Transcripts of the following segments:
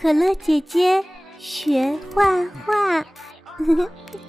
可乐姐姐学画画。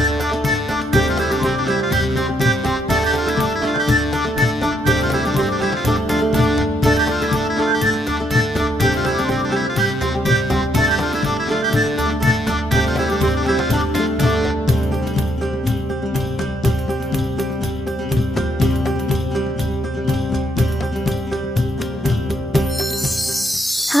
好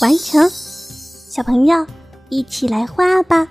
完成，小朋友一起来画吧。